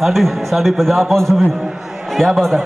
ਸਾਡੀ ਸਾਡੀ ਪੰਜਾਬ ਪੁਲਿਸ ਵੀ ਕੀ ਬਾਤ ਹੈ।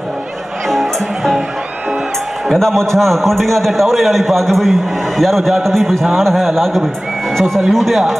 ਕਹਿੰਦਾ ਮੁੱਛਾਂ, ਕੁੰਡੀਆਂ ਤੇ ਟੌਰੇ ਵਾਲੀ ਪੱਗ ਵੀ, ਯਾਰੋ ਜੱਟ ਦੀ ਪਛਾਣ ਹੈ ਅਲੱਗ ਵੀ। ਸੋ ਸਲੂਟ ਆ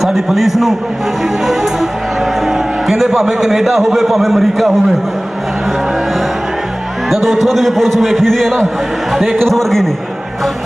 ਸਾਡੀ ਪੁਲਿਸ ਨੂੰ। ਕਹਿੰਦੇ ਭਾਵੇਂ ਕੈਨੇਡਾ ਹੋਵੇ, ਭਾਵੇਂ ਅਮਰੀਕਾ ਹੋਵੇ। ਜਦੋਂ ਉੱਥੋਂ ਦੀ ਵੀ ਪੁਲਿਸ ਵੇਖੀ ਦੀ ਹੈ ਨਾ, ਤੇ ਇੱਕ ਵਰਗੀ ਨਹੀਂ।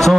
ਸੋ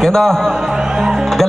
ਕਹਿੰਦਾ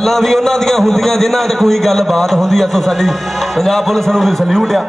ਗੱਲਾਂ ਵੀ ਉਹਨਾਂ ਦੀਆਂ ਹੁੰਦੀਆਂ, ਜਿਨ੍ਹਾਂ 'ਚ ਕੋਈ ਗੱਲਬਾਤ ਹੁੰਦੀ ਆ ਸੋ ਸਾਡੀ ਪੰਜਾਬ ਪੁਲਿਸ ਨੂੰ ਵੀ ਸਲੂਟ ਆ।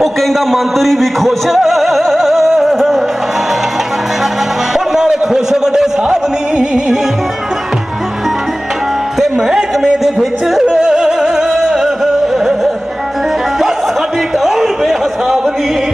ਉਹ ਕਹਿੰਦਾ, ਮੰਤਰੀ ਵੀ ਖੁਸ਼ ਉਹ ਨਾਲੇ ਖੁਸ਼ ਵੱਡੇ ਸਾਹਿਬ ਨਹੀਂ ਤੇ ਮਹਿਕਮੇ ਦੇ ਵਿੱਚ ਬਸ ਸਾਡੀ ਟੌਰ ਬੇਹਿਸਾਬ ਨਹੀਂ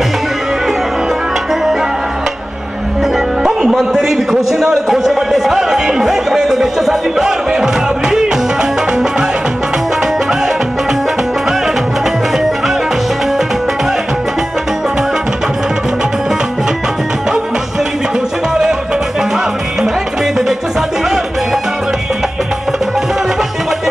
ਮੰਤਰੀ ਵੀ ਖੁਸ਼ ਨਾਲ ਖੁਸ਼ ਵੱਡੇ ਸਾਹਿਬ ਨਹੀਂ ਮਹਿਕਮੇ ਦੇ ਵਿੱਚ ਸਾਡੀ ਟੌਰ ਬੇਹਿਸਾਬ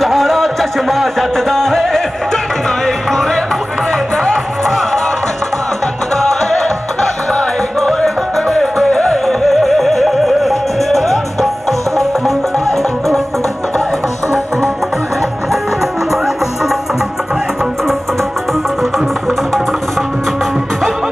ਕਾਲਾ ਚਸ਼ਮਾ ਜੱਟਦਾ ਏ। ਜੱਟਦਾ ਏ ਗੋਰੇ ਮੁੰਡੇ ਦਾ ਕਾਲਾ ਚਸ਼ਮਾ ਜੱਟਦਾ ਏ। ਜੱਟਦਾ ਏ ਗੋਰੇ ਮੁੰਡੇ ਤੇ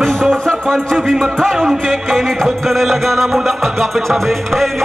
ਪਿੰਡੋਂ ਸਰਪੰਚ ਵੀ ਮੱਥਾ ਉਹਨੂੰ ਟੇਕੇ ਨਹੀਂ ਠੋਕਣ ਲਗਾਣਾ ਮੁੰਡਾ ਅੱਗਾ ਪਿੱਛਾ ਵੇਖੇ ਨਹੀਂ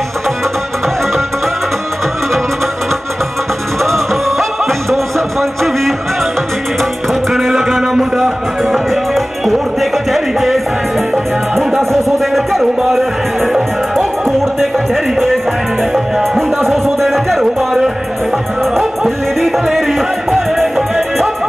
ਦਿੱਲੀ ਦੀ ਦਲੇਰੀ।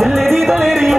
ਦਿੱਲੀ ਦੀ ਦਲੇਰੀ।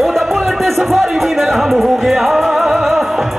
ਉਹਦਾ ਬੁਲਟ ਸਫਾਰੀ ਵੀ ਨਿਲਾਮ ਹੋ ਗਿਆ।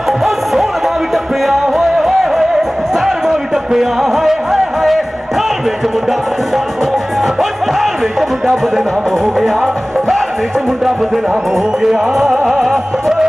ਉਹ ਸੋਹਣਾ ਵੀ ਟੱਪਿਆ ਹੋਏ ਹੋਏ ਹੋਏ। ਸਰਵਾ ਵੀ ਟੱਪਿਆ ਹਾਏ ਹਾਏ ਹਾਏ। ਘਰ ਵਿੱਚ ਮੁੰਡਾ ਉਹ ਘਰ ਵਿੱਚ ਮੁੰਡਾ ਬਦਨਾਮ ਹੋ ਗਿਆ। ਘਰ ਵਿੱਚ ਮੁੰਡਾ ਬਦਨਾਮ ਹੋ ਗਿਆ।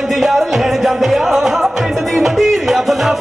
ਰੇਡ ਯਾਰ ਲੈਣ ਜਾਂਦੇ ਆ। ਪਿੰਡ ਦੀ ਮੰਡੀਰ ਆ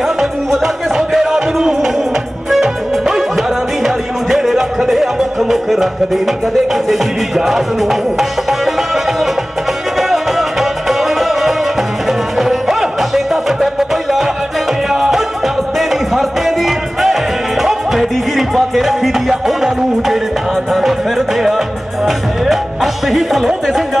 ਅੱਤ ਹੀ ਖਲੋਤੇ ਸਿੰਘਾ।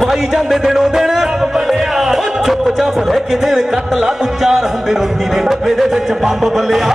ਪਾਈ ਜਾਂਦੇ ਦਿਨੋਂ ਦਿਨ। ਉਹ ਚੁੱਪ ਚਾਪ ਰਹਿ ਕੇ ਦਿਨ ਕੱਟ ਲਾ ਤੂੰ ਚਾਰ ਹੁੰਦੇ ਰੋਟੀ ਦੇ ਡੱਬੇ ਦੇ ਵਿੱਚ ਬੰਬ ਬੱਲਿਆ।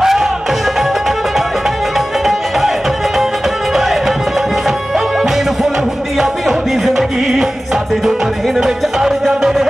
ਫੁੱਲ ਹੁੰਦੀ ਆ ਵੀ ਉਹਦੀ ਜ਼ਿੰਦਗੀ ਸਾਡੇ ਜੋ ਬਰੇਨ ਵਿੱਚ ਅੜ ਜਾਂਦੇ ਨੇ।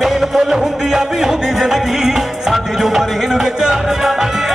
ਪੇਨ ਫੁੱਲ ਹੁੰਦੀ ਆ ਵੀ ਉਹਦੀ ਜ਼ਿੰਦਗੀ ਸਾਡੇ ਜੋ ਬਰੇਨ ਵਿੱਚ ਓਏ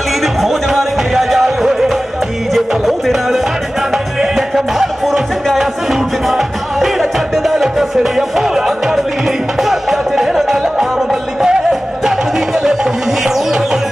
ਦਲੀਲ ਖੋਜ ਮਾਰ ਗਿਆ ਯਾਰ ਹੋਏ। ਕੀ ਜੇ ਪਲੋ ਦੇ ਨਾਲ ਮੈਂ ਕਮਾਲ ਪੁਰਸ਼ ਗਾਇਆ ਸਲੂਟ ਨਾਲ ਜਿਹੜਾ ਛੱਡਦਾ ਲਕਸਰੀਆ ਪੂਰਾ ਕਰ ਲਈ ਚਾਚਾ ਚ ਰਹਿਣਾ ਗੱਲ ਆਮ ਬੱਲੀਏ। ਜੱਟ ਦੀ ਗਲੇ ਤੁਮੀ ਚਾਚਾ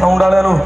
ਸਾਊਂਡ ਵਾਲਿਆਂ ਨੂੰ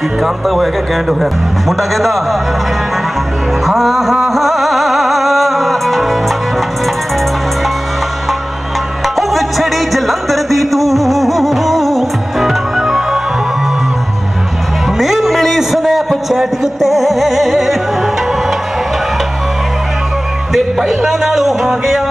ਕੀ ਕੰਤ ਹੋਇਆ ਕਿ ਕੈਂਟ ਹੋਇਆ। ਮੁੰਡਾ ਕਹਿੰਦਾ, ਹਾਂ ਹਾਂ ਹਾਂ। ਉਹ ਵਿਛੜੀ ਜਲੰਧਰ ਦੀ ਤੂੰ। ਮੇ ਮਿਲੀ ਸਨੈਪਚੈਟ ਉੱਤੇ। ਤੇ ਪਹਿਲਾਂ ਨਾਲੋਂ ਆ ਗਿਆ।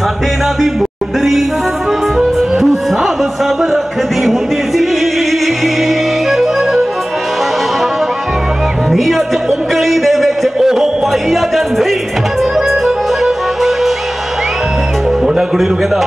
ਸਾਡੇ ਨਾਲ ਦੀ ਮੁੰਦਰੀ। ਤੂੰ ਸਭ ਸਭ ਰੱਖਦੀ ਹੁੰਦੀ ਸੀ। ਨੀ ਅੱਜ ਉਂਗਲੀ ਦੇ ਵਿੱਚ ਉਹ ਪਾਈ ਆ ਜਾਂ ਨਹੀਂ? ਮੁੰਡਾ ਕੁੜੀ ਨੂੰ ਕਹਿੰਦਾ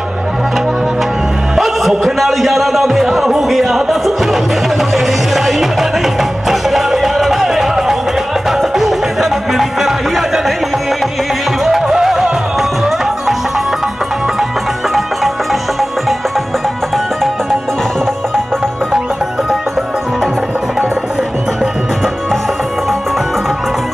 ਉਹ ਸੁੱਖ ਨਾਲ ਯਾਰਾਂ ਦਾ ਵਿਆਹ ਹੋ ਗਿਆ, ਦੱਸ ਤੂੰ ਕਿਹਨੇ ਮੰਗਣੀ ਕਰਾਈ ਆ ਜਾਂ ਨਹੀਂ? ਯਾਰਾਂ ਦਾ ਵਿਆਹ ਹੋ ਗਿਆ, ਦੱਸ ਤੂੰ ਕਿਹਨੇ ਮੰਗਣੀ ਕਰਾਈ ਆ ਜਾਂ ਨਹੀਂ?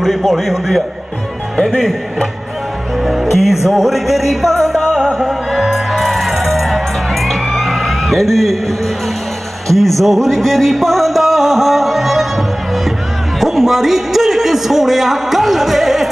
ਕੁੜੀ ਭੋਲੀ ਹੁੰਦੀ ਆ। ਕਹਿੰਦੀ, ਕੀ ਜ਼ੋਰ ਗਰੀਬਾਂ ਦਾ ਕਹਿੰਦੀ, ਕੀ ਜ਼ੋਰ ਗਰੀਬਾਂ ਦਾ ਉਹ ਮਾਰੀ ਝੜਕ ਸੋਹਣਿਆ ਕੱਲ ਦੇ।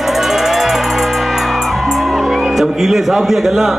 ਚਮਕੀਲੇ ਸਾਹਿਬ ਦੀਆਂ ਗੱਲਾਂ।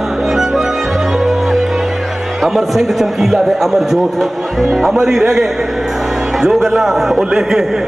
ਅਮਰ ਸਿੰਘ ਚਮਕੀਲਾ ਤੇ ਅਮਰਜੋਤ ਅਮਰ ਹੀ ਰਹਿ ਗਏ। ਜੋ ਗੱਲਾਂ ਉਹ ਲਿਖ ਗਏ।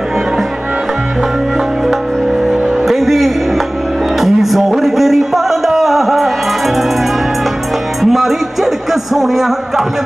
ਝੜਕ ਸੋਹਣਿਆ ਕੱਲ ਵੇ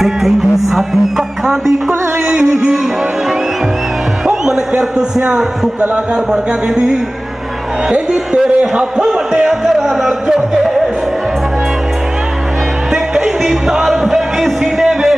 ਤੇ ਕਹਿੰਦੀ, ਸਾਡੀ ਪੱਖਾਂ ਦੀ ਕੁੱਲੀ ਉਹ ਮਨ ਕਰਤ ਸਿਆ, ਤੂੰ ਕਲਾਕਾਰ ਬਣ ਗਿਆ ਕਹਿੰਦੀ ਕਹਿੰਦੀ, ਤੇਰੇ ਹੱਥ ਵੱਡਿਆ ਘਰਾਂ ਨਾਲ ਜੁੜ ਕੇ। ਤੇ ਕਹਿੰਦੀ ਤਾਰ ਫਿਰ ਗਈ ਸੀਨੇ ਵੇ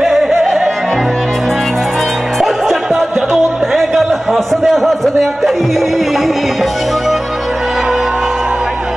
ਉਹ ਚੱਟਾ ਜਦੋਂ ਤੈ ਗੱਲ ਹੱਸਦਿਆਂ ਹੱਸਦਿਆਂ ਕਹੀ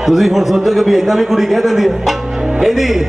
ਤੁਸੀਂ ਹੁਣ ਸੋਚੋਗੇ ਵੀ ਇਦਾਂ ਵੀ ਕੁੜੀ ਕਹਿ ਦਿੰਦੀ ਹੈ। ਕਹਿੰਦੀ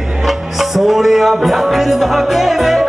ਸੋਹਣਿਆ ਵਿਆਹ ਕਰਵਾ ਵੇ।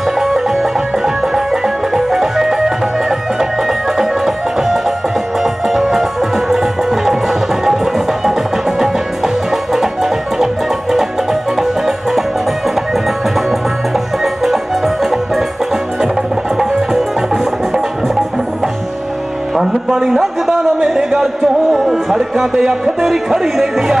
ਪਾਣੀ ਲੰਘਦਾ ਨਾ ਮੇਰੇ ਗਲ ਚੋਂ। ਸੜਕਾਂ ਤੇ ਅੱਖ ਤੇਰੀ ਖੜੀ ਰਹਿੰਦੀ ਆ।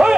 ਓਏ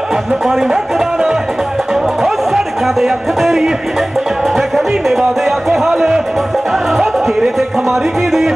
ਤੇਰੇ ਤੇ ਖਮਾਰੀ ਕੀ ਦੀ?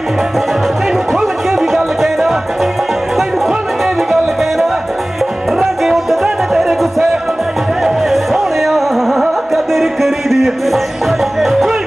ਤੈਨੂੰ ਖੁੱਲ ਕੇ ਵੀ ਗੱਲ ਕਹਿਣਾ। ਤੈਨੂੰ ਖੁੱਲ ਕੇ ਵੀ ਗੱਲ ਕਹਿਣਾ। ਰੰਗੇ ਉੱਡਦੇ ਨੇ ਤੇਰੇ ਗੁੱਸੇ।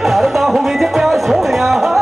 ਕਰਦਾ ਹੋਵੇ ਜੇ ਪਿਆਰ ਸੋਹਣਿਆ।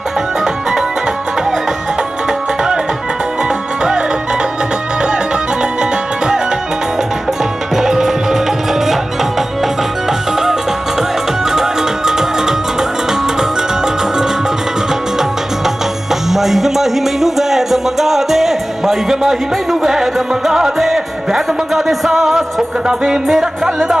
ਮਾਈ ਵੇ ਮਾਹੀ, ਮੈਨੂੰ ਵੈਦ ਮੰਗਾ ਦੇ ਵੈਦ ਮੰਗਾ ਦੇ ਸਾ ਸੁੱਕਦਾ ਵੇ ਮੇਰਾ ਕੱਲ ਦਾ।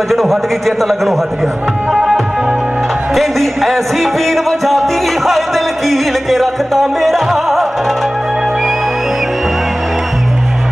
ਵੱਜਣੋਂ ਹਟ ਗਈ, ਚਿੱਤ ਲੱਗਣੋਂ ਹਟ ਗਿਆ। ਕਹਿੰਦੀ, ਐਸੀ ਪੀਰ ਵਜਾਤੀ, ਹਾਏ ਦਿਲ ਕੀਲ ਕੇ ਰੱਖਦਾ ਮੇਰਾ।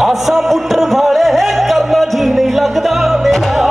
ਆਸਾ ਪੁੱਟਰ ਵਾਲੇ, ਕਰਨਾ ਜੀ ਨਹੀਂ ਲੱਗਦਾ ਮੇਰਾ।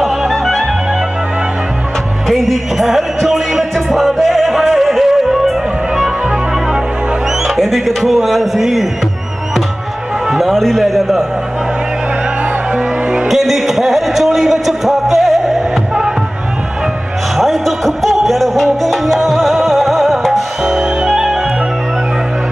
ਕਹਿੰਦੀ, ਖੈਰ ਚੋਲੀ ਵਿੱਚ ਫਾਵੇ ਹਾਏ। ਕਹਿੰਦੀ, ਕਿੱਥੋਂ ਆਇਆ ਸੀ? ਨਾਲ ਹੀ ਲੈ ਜਾਂਦਾ। ਕਹਿੰਦੀ ਖੈਰ ਚੋਲੀ ਵਿੱਚ ਫਾ ਕੇ ਹਾਏ ਦੁੱਖ ਭੋਗਣ ਹੋ ਗਈਆਂ।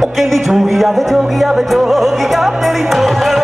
ਉਹ ਕਹਿੰਦੀ ਜੋਗੀਆ ਵੇ ਜੋਗੀਆ ਵੇ ਜੋਗੀਆ ਤੇਰੀ ਜੋਗਣ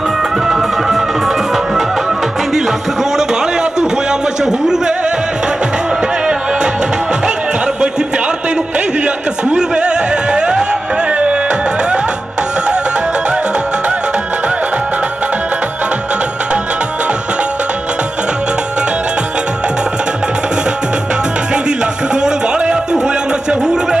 ਲੱਖ ਗਾਉਣ ਵਾਲਿਆ ਤੂੰ ਹੋਇਆ ਮਸ਼ਹੂਰ ਵੇ।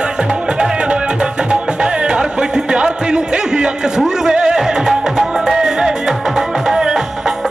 ਮਸ਼ਹੂਰ ਵੇ ਹੋਇਆ ਮਸ਼ਹੂਰ ਵੇ ਘਰ ਪਿਆਰ ਤੈਨੂੰ ਇਹੀ ਆ ਕਸੂਰ ਵੇ।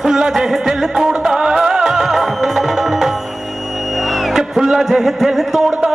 ਫੁੱਲਾ ਜਿਹੇ ਦਿਲ ਤੋੜਦਾ। ਕਿ ਫੁੱਲਾ ਜਿਹੇ ਦਿਲ ਤੋੜਦਾ।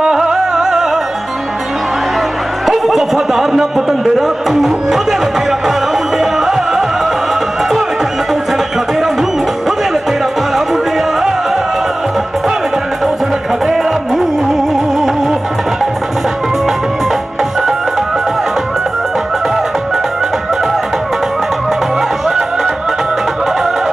ਉਹ ਵਫਾਦਾਰ ਨਾ ਪਤੰਦਰਾ ਤੂੰ। ਉਹਦੇ ਵਰਗਾ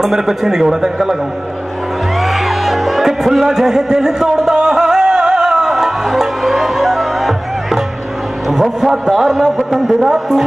ਹੁਣ ਮੇਰੇ ਪਿੱਛੇ ਨਹੀਂ ਗਾਉਣਾ ਤਾਂ ਇਕੱਲਾ ਲਗਾਉ ਕਿ ਫੁੱਲਾ ਜਹੇ ਦਿਲ ਤੋੜਦਾ ਵਫਾਦਾਰ ਨਾ ਵਤਨ ਦੇ ਰਾ ਤੂੰ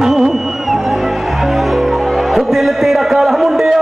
ਦਿਲ ਤੇਰਾ ਕਾਲਾ ਮੁੰਡਿਆ।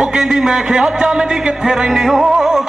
ਉਹ ਕਹਿੰਦੀ, ਮੈਂ ਕਿਹਾ ਚੰਨ ਜੀ, ਕਿੱਥੇ ਰਹਿੰਦੇ ਹੋ?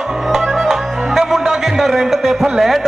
ਤੇ ਮੁੰਡਾ ਕਹਿੰਦਾ, ਰੈਂਟ ਤੇ ਫਲੈਟ।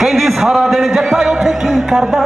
ਕਹਿੰਦੀ, ਸਾਰਾ ਦਿਨ ਜੱਟਾ ਉੱਥੇ ਕੀ ਕਰਦਾ?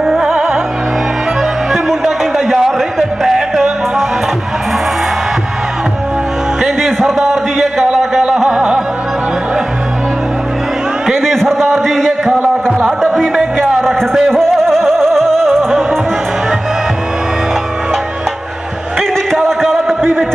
ਤੇ ਮੁੰਡਾ ਕਹਿੰਦਾ, ਯਾਰ, ਰਹਿੰਦੇ ਟੈਟ। ਕਹਿੰਦੀ, ਸਰਦਾਰ ਜੀ, ਇਹ ਕਾਲਾ ਕਾਲਾ। ਕਹਿੰਦੀ, ਸਰਦਾਰ ਜੀ, ਇਹ ਕਾਲਾ ਕਾਲਾ ਡੱਬੀ ਮੇ ਕਿਆ ਰੱਖਦੇ ਹੋ?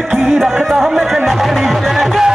ਕੀ ਰੱਖਦਾ ਮੈਂ ਕਨਾਲੀ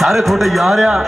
ਸਾਰੇ ਤੁਹਾਡੇ ਯਾਰ ਆ।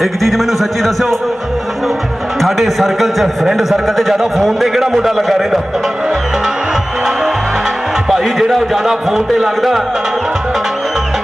ਇੱਕ ਚੀਜ਼ ਮੈਨੂੰ ਸੱਚੀ ਦੱਸਿਓ ਸਾਡੇ ਸਰਕਲ 'ਚ ਫਰੈਂਡ ਸਰਕਲ ਤੇ ਜ਼ਿਆਦਾ ਫੋਨ ਤੇ ਕਿਹੜਾ ਮੋਢਾ ਲੱਗਾ ਰਹਿੰਦਾ? ਭਾਈ, ਜਿਹੜਾ ਜ਼ਿਆਦਾ ਫੋਨ ਤੇ ਲੱਗਦਾ,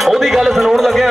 ਉਹਦੀ ਗੱਲ ਸੁਣਾਉਣ ਲੱਗਿਆ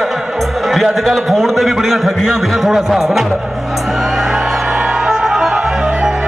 ਵੀ ਅੱਜ ਕੱਲ ਫੋਨ ਤੇ ਵੀ ਬੜੀਆਂ ਠੱਗੀਆਂ ਹੁੰਦੀਆਂ ਥੋੜਾ ਹਿਸਾਬ ਨਾਲ।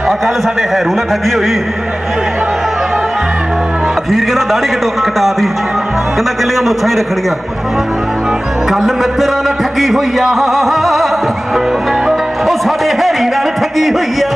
ਆ ਕੱਲ ਸਾਡੇ ਹੈਰੂ ਨਾਲ ਠੱਗੀ ਹੋਈ। ਅਖੀਰ ਕਹਿੰਦਾ ਦਾੜੀ ਕਟਾ ਦੀ। ਕਹਿੰਦਾ, ਕਿੱਲੀਆਂ ਮੁੱਛਾਂ ਹੀ ਰੱਖਣੀਆਂ। ਕੱਲ ਮਿੱਤਰਾਂ ਨਾਲ ਠੱਗੀ ਹੋਈ ਆ। ਉਹ ਸਾਡੇ ਹੈਰੀ ਨਾਲ ਠੱਗੀ ਹੋਈ ਆ।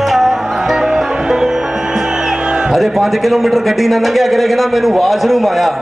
ਅਜੇ 5 ਕਿਲੋਮੀਟਰ ਗੱਡੀ ਨਾ ਲੰਘਿਆ ਕਰੇ ਕਹਿੰਦਾ ਮੈਨੂੰ ਵਾਸ਼ਰੂਮ ਆਇਆ।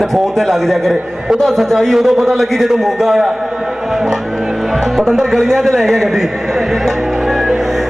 ਤੇ ਫੋਨ ਤੇ ਲੱਗ ਜਾ ਕਰੇ। ਉਹਦਾ ਸਚਾਈ ਉਦੋਂ ਪਤਾ ਲੱਗੀ ਜਦੋਂ ਮੋਗਾ ਆਇਆ। ਪਤੰਦਰ ਗਲੀਆਂ 'ਚ ਲੈ ਗਿਆ ਗੱਡੀ।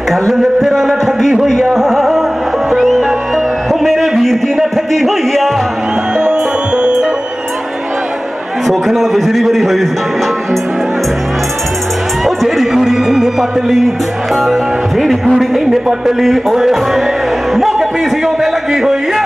ਕੱਲ ਮਿੱਤਰਾਂ ਨਾਲ ਠੱਗੀ ਹੋਈ ਆ। ਉਹ ਮੇਰੇ ਵੀਰ ਜੀ ਨਾਲ ਠੱਗੀ ਹੋਈ ਆ। ਸੁੱਖ ਨਾਲ ਪਿਛਲੀ ਵਾਰੀ ਹੋਈ ਸੀ। ਉਹ ਜਿਹੜੀ ਕੁੜੀ ਇੰਨੇ ਪੱਟ ਲਈ, ਜਿਹੜੀ ਕੁੜੀ ਇੰਨੇ ਪੱਟ ਲਈ, ਓਏ ਹੋਏ ਮੁੱਕ ਪੀਸੀਓ ਤੇ ਲੱਗੀ ਹੋਈ ਆ।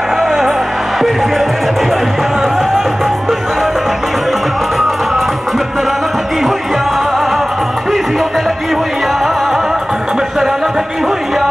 ਪੀਸੀਓ ਤੇ ਲੱਗੀ ਹੋਈ ਆ। ਮਿੱਤਰਾਂ ਨਾਲ ਠੱਗੀ ਹੋਈ ਆ। ਪੀਸੀਓ ਤੇ ਲੱਗੀ ਹੋਈ ਆ। ਮਿੱਤਰਾਂ ਨਾਲ ਠੱਗੀ ਹੋਈ ਆ।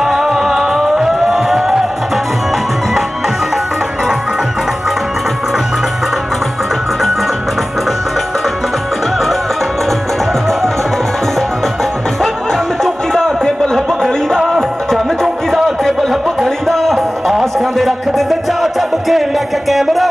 ਰੱਖ ਦਿੰਦੇ ਚਾ ਚੱਬ ਕੇ ਮੈਂ ਕਿਹਾ ਕੈਮਰਾ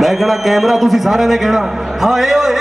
ਮੈਂ ਕਹਣਾ ਕੈਮਰਾ ਤੁਸੀਂ ਸਾਰਿਆਂ ਨੇ ਕਹਿਣਾ। ਹਾਏ ਓਏ।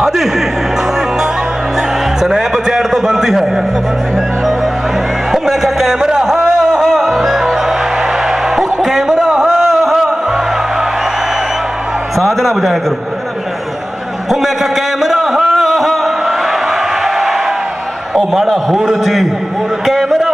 ਆਦੀ ਸਨੈਪ ਚੈਟ ਤੋਂ ਬੰਦੀ ਹੈ। ਉਹ ਮੈਂ ਕਿਹਾ ਕੈਮਰਾ ਉਹ ਕੈਮਰਾ ਸਾਧਨਾ ਬਜਾਇਆ ਕਰੋ। ਉਹ ਮੈਂ ਕਿਹਾ ਕੈਮਰਾ ਉਹ ਮਾੜਾ ਹੋਰ ਜੀ। ਕੈਮਰਾ।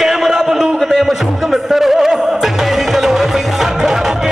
ਕੈਮਰਾ ਬੰਦੂਕ ਤੇ ਮਸ਼ੂਕ ਮਿੱਤਰੋ। ਤੇ ਤੇਰੀ ਕਲੋੜ ਪਈ ਅੱਖ ਲੱਗ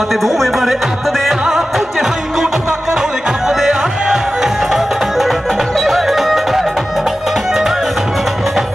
ਜਿਹੜੇ ਤੇ ਦੋਵੇਂ ਬੜੇ ਅੱਤਦੇ ਆ। ਪੁੱਛੇ ਹਾਈ ਕੋਰਟ ਤੱਕ ਰੋਲੇ ਕੱਪਦੇ ਆ।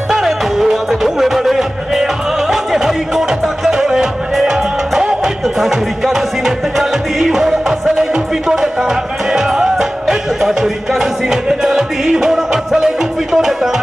ਤੇਰੇ ਦੋਆਂ ਤੇ ਦੋਵੇਂ ਬੜੇ ਅੱਤਦੇ ਆ। ਪੁੱਛੇ ਹਾਈ ਕੋਰਟ ਤੱਕ ਰੋਲੇ ਕੱਪਦੇ ਆ। ਉਹ ਇੱਕ ਤਾਂ ਸ਼ਰੀਕਾ ਦਸੀ ਨਿੱਤ ਚੱਲਦੀ, ਹੁਣ ਅਸਲ ਯੂਪੀ ਤੋਂ ਜਟਾ। ਇੱਕ ਤਾਂ ਸ਼ਰੀਕਾ ਦਸੀ ਨਿੱਤ ਚੱਲਦੀ, ਹੁਣ ਅਸਲੇ ਯੂਪੀ ਤੋਂ ਜਟਾ।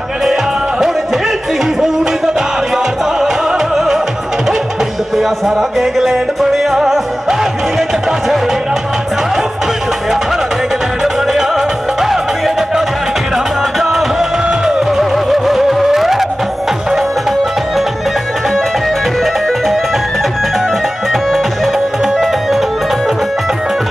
ਹੁਣ ਜੇਲ੍ਹ 'ਚ ਹੀ ਹੋਊ ਨੀ ਦਦਾਰ ਯਾਰ ਦਾ। ਪਿੰਡ ਪਿਆ ਸਾਰਾ ਗੈਂਗਲੈਂਡ ਬਣਿਆ। شريرا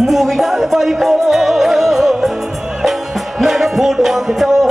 ਮੂਵੀ ਵਾਲੇ ਮੈਂ ਫੋਟੋਆਂ ਖਿਚਾਓ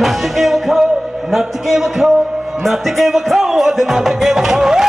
ਨੱਚ ਕੇ ਵਿਖਾਓ, ਨੱਚ ਕੇ ਵਿਖਾਓ, ਨੱਚ ਕੇ ਵਿਖਾਓ, ਅੱਜ ਨੱਚ ਕੇ ਵਿਖਾਓ।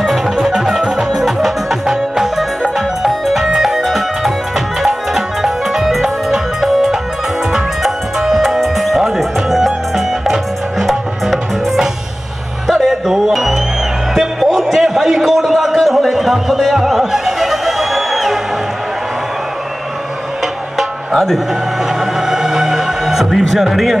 it in.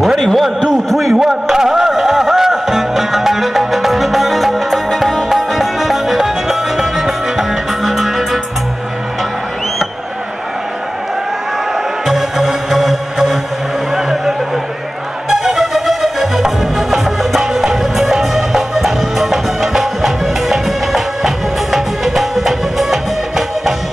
Ready, one, two, three, one, uh-huh, uh-huh.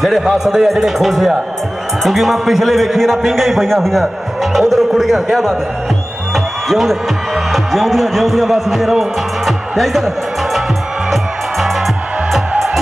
ਜਿਹੜੇ ਹੱਸਦੇ ਆ, ਜਿਹੜੇ ਖੁਸ਼ ਆ। ਕਿਉਂਕਿ ਮੈਂ ਪਿਛਲੇ ਵੇਖੀ ਨਾ, ਪਿੰਗਾ ਹੀ ਪਈਆਂ ਹੋਈਆਂ। ਉਧਰੋਂ ਕੁੜੀਆਂ, ਕਿਆ ਬਾਤ ਹੈ। ਜਿਉਂਦੇ, ਜਿਉਂਦੀਆਂ ਜਿਉਂਦੀਆਂ ਵਸਦੀਆਂ ਰਹੋ। ਤੇ ਇੱਧਰ।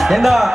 ਕਹਿੰਦਾ,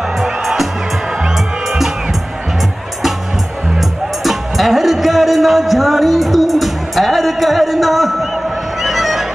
ਐਰ ਕਰ ਜਾਣੀ ਤੂੰ, ਐਰ ਕਰ ਨਾ,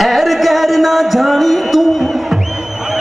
ਐਰ ਕਰ ਨਾ ਜਾਣੀ ਤੂੰ।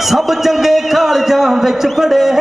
ਸਭ ਚੰਗੇ ਕਾਲਜਾਂ ਵਿੱਚ ਪੜੇ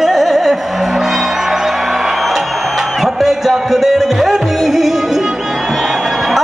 ਫੱਟੇ ਦੇਣਗੇ ਨੀ।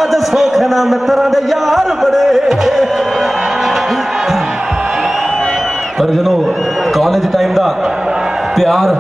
ਅੱਜ ਸੋਖ ਨਾ ਮਿੱਤਰਾਂ ਦੇ ਯਾਰ ਬੜੇ ਪਰ ਜਦੋਂ ਕਾਲਜ ਟਾਈਮ ਦਾ ਪਿਆਰ,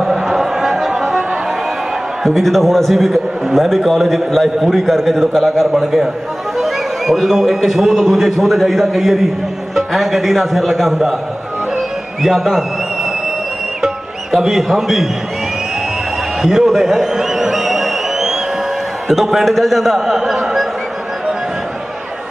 ਕਿਉਂਕਿ ਜਦੋਂ ਹੁਣ ਅਸੀਂ ਵੀ ਮੈਂ ਵੀ ਕਾਲਜ ਲਾਈਫ ਪੂਰੀ ਕਰਕੇ ਜਦੋਂ ਕਲਾਕਾਰ ਬਣ ਗਏ ਆ ਹੁਣ ਜਦੋਂ ਇੱਕ ਸ਼ੋਅ ਤੋਂ ਦੂਜੇ ਸ਼ੋਅ ਤੇ ਜਾਈਦਾ ਕਈ ਵਾਰੀ, ਐ ਗੱਡੀ ਨਾਲ ਸਿਰ ਲੱਗਾ ਹੁੰਦਾ। ਯਾਦਾਂ। ਕभी ਹਮ ਵੀ ਹੀਰੋ ਦੇ ਹੈ। ਜਦੋਂ ਪਿੰਡ ਚਲ ਜਾਂਦਾ,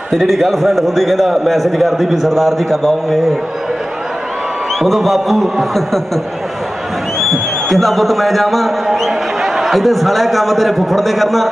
ਤੇ ਜਿਹੜੀ ਗਰਲਫ੍ਰੈਂਡ ਹੁੰਦੀ ਕਹਿੰਦਾ ਮੈਸੇਜ ਕਰਦੀ ਵੀ ਸਰਦਾਰ ਜੀ ਕਦ ਆਉਂਗੇ ਉਦੋਂ ਬਾਪੂ ਕਹਿੰਦਾ, ਪੁੱਤ ਮੈਂ ਜਾਵਾਂ ਇਹਦੇ ਸਾਲਿਆ ਕੰਮ ਤੇਰੇ ਫੁੱਫੜ ਤੇ ਕਰਨਾ।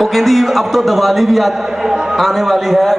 ਉਹ ਕਹਿੰਦੀ, ਅਬ ਤੋਂ ਦੀਵਾਲੀ ਵੀ ਆਨੇ ਵਾਲੀ ਹੈ।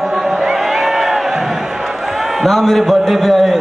ਨਾ ਮੇਰੇ ਬਰਥਡੇ पे ਆਏ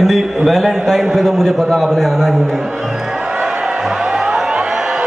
कहती वैलेंटाइन पे तो मुझे पता आपने आना ही नहीं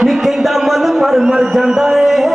ਨੀ ਕਹਿੰਦਾ ਮਨ ਮਰ ਮਰ ਜਾਂਦਾ ਏ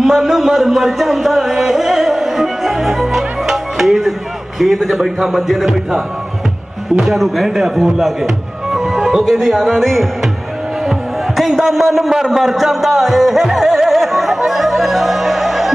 ਮਨ ਮਰ ਮਰ ਜਾਂਦਾ ਏ ਖੇਤ ਖੇਤ 'ਚ ਬੈਠਾ ਮੰਜੇ ਤੇ ਬੈਠਾ ਪੂਜਾ ਨੂੰ ਕਹਿਣ ਡਿਆ ਫੋਨ ਲਾ ਕੇ ਉਹ ਕਹਿੰਦੀ ਆਣਾ ਨਹੀਂ ਕਹਿੰਦਾ ਮਨ ਮਰ ਮਰ ਜਾਂਦਾ ਏ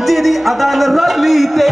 ਜਿਹਦੀ ਅਦਾਨ ਰਲੀ ਤੇ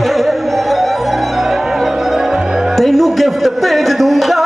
ਤੈਨੂੰ ਗਿਫਟ ਭੇਜ ਦੂੰਗਾ।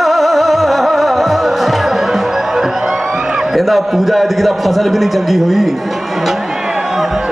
ਕਹਿੰਦਾ ਪੂਜਾ ਐਤਕੀ ਦਾ ਫਸਲ ਵੀ ਨਹੀਂ ਚੰਗੀ ਹੋਈ।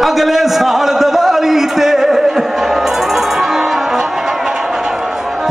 ਅਗਲੇ ਸਾਲ ਦੀਵਾਲੀ ਤੇ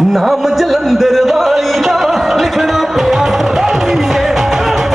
ਨਾਮ ਜਲੰਧਰ ਵਾਲੀ ਦਾ ਲਿਖਣਾ ਪਿਆ। ਟਰਾਲੀ ਤੇ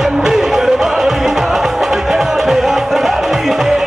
ਚੰਡੀਗੜ੍ਹ ਵਾਲੀ ਦਾ ਲਿਖਣਾ ਪਿਆ। ਟਰਾਲੀ ਤੇ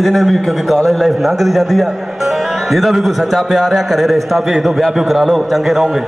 ਜਿਹਨੇ ਜਿਹਨੇ ਵੀ ਕਿਉਂਕਿ ਕਾਲਜ ਲਾਈਫ ਲੰਘਦੀ ਜਾਂਦੀ ਆ, ਜਿਹਦਾ ਵੀ ਕੋਈ ਸੱਚਾ ਪਿਆਰ ਆ, ਘਰੇ ਰਿਸ਼ਤਾ ਭੇਜ ਦੋ ਵਿਆਹ ਵੀ ਕਰਾ ਲਓ, ਚੰਗੇ ਰਹੋਗੇ।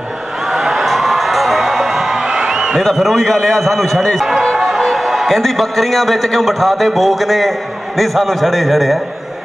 ਨਹੀਂ ਤਾਂ ਫਿਰ ਉਹੀ ਗੱਲ ਆ, ਸਾਨੂੰ ਛੜੇ। ਕਹਿੰਦੀ ਬੱਕਰੀਆਂ ਵਿੱਚ ਕਿਉਂ ਬਿਠਾਤੇ ਬੋਕ ਨੇ? ਨਹੀਂ, ਸਾਨੂੰ ਛੜੇ ਛੜੇ ਆ।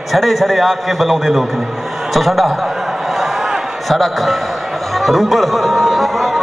ਛੜੇ ਛੜੇ ਆ ਕੇ ਬੁਲਾਉਂਦੇ ਲੋਕ ਨੇ। ਸੋ ਸਾਡਾ ਸਾਡਾ ਰੂਬਲ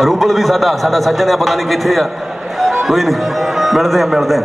ਰੂਬਲ ਵੀ ਸਾਡਾ ਸਾਡਾ ਸੱਜਣ ਆ, ਪਤਾ ਨਹੀਂ ਕਿੱਥੇ ਆ। ਕੋਈ ਨਹੀਂ, ਮਿਲਦੇ ਆ ਮਿਲਦੇ ਆ।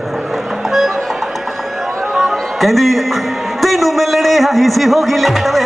ਕਹਿੰਦੀ, ਤੈਨੂੰ ਮਿਲਣੇ ਆਈ ਸੀ, ਹੋ ਗਈ ਲੇਟ ਵੇ।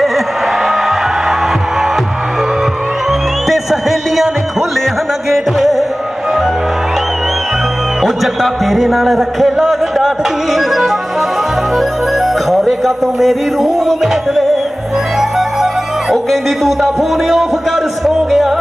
ਤੇ ਸਹੇਲੀਆਂ ਨੇ ਖੋਲਿਆ ਨਾ ਗੇਟ ਵੇ। ਉਹ ਜੱਟਾ ਤੇਰੇ ਨਾਲ ਰੱਖੇ ਲਾਗ ਡਾਟਦੀ ਖੌਰੇ ਕਾ ਤੂੰ ਮੇਰੀ ਰੂਮ ਮੇਟ ਵੇ। ਉਹ ਕਹਿੰਦੀ, ਤੂੰ ਤਾਂ ਫੋਨ ਆਫ ਕਰ, ਸੋ ਗਿਆ।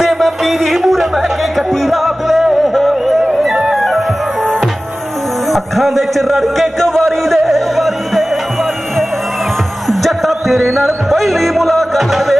ਤੇ ਮੈਂ ਪੀਰੀ ਮੂਰੇ ਬਹਿ ਕੇ ਕੱਟੀ ਰਾਤ ਵੇ। ਅੱਖਾਂ ਵਿੱਚ ਰੜ ਕੇ ਕਵਾਰੀ ਦੇ। ਜੱਟਾ ਤੇਰੇ ਨਾਲ ਪਹਿਲੀ ਮੁਲਾਕਾਤ ਵੇ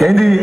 ਕਹਿੰਦੀ,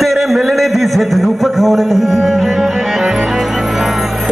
ਤੇਰੇ ਮਿਲਣੇ ਦੀ ਜ਼ਿੱਦ ਨੂੰ ਪਕਾਉਣ ਲਈ।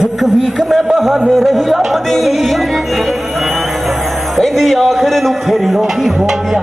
ਇੱਕ ਵੀਕ ਮੈਂ ਬਹਾਨੇ ਰਹੀ ਆਪਦੀ। ਕਹਿੰਦੀ, ਆਖਰ ਨੂੰ ਫਿਰ ਉਹੀ ਹੋ ਗਿਆ।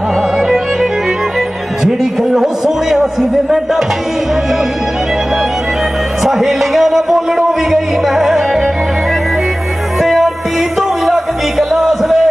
ਜਿਹੜੀ ਗੱਲੋਂ ਸੋਹਣਿਆ ਸੀ ਵੇ ਮੈਂ ਡਰਦੀ। ਸਹੇਲੀਆਂ ਨਾਲ ਬੋਲਣੋਂ ਵੀ ਗਈ ਮੈਂ। ਤੇ ਆਂਟੀ ਤੋਂ ਵੀ ਲੱਗ ਗਈ ਗਲਾਸ ਵੇ।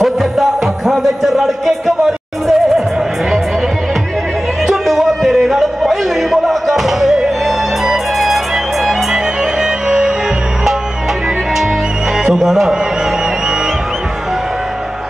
ਹੋ ਜੱਟਾ ਅੱਖਾਂ ਵਿੱਚ ਰੜ ਕੇ ਕਵਾਰੀ ਦੇ। ਝੁੰਡੂਆ ਤੇਰੇ ਨਾਲ ਪਹਿਲੀ ਮੁਲਾਕਾਤ ਵੇ। ਸੋ ਗਾਣਾ।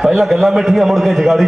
ਪਹਿਲਾਂ ਗੱਲਾਂ ਮਿੱਠੀਆਂ ਮੁੜ ਕੇ ਜਗਾੜੀ